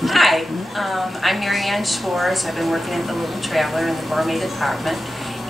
Um, I'm Marianne Schwartz. I've been working at the Little Traveler in the gourmet department.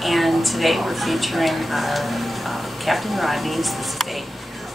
And today we're featuring our uh, Captain Rodney's. This is a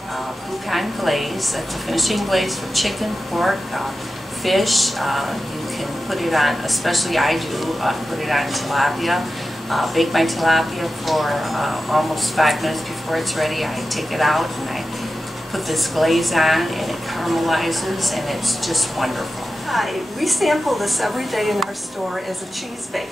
uh, glaze. That's a finishing glaze for chicken, pork, uh, fish. Uh, you can put it on, especially I do, uh, put it on tilapia. Uh, bake my tilapia for uh, almost five minutes before it's ready. I take it out and I put this glaze on and it caramelizes and it's just wonderful. Hi, we sample this every day in our store as a cheese bake.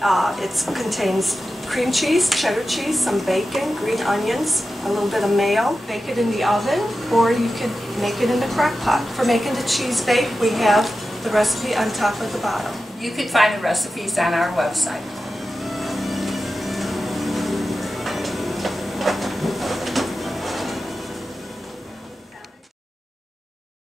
Uh, It contains cream cheese, cheddar cheese, some bacon, green onions, a little bit of mayo. Bake it in the oven or you could make it in the crock pot. For making the cheese bake, we have the recipe on top of the bottom. You could find the recipes on our website.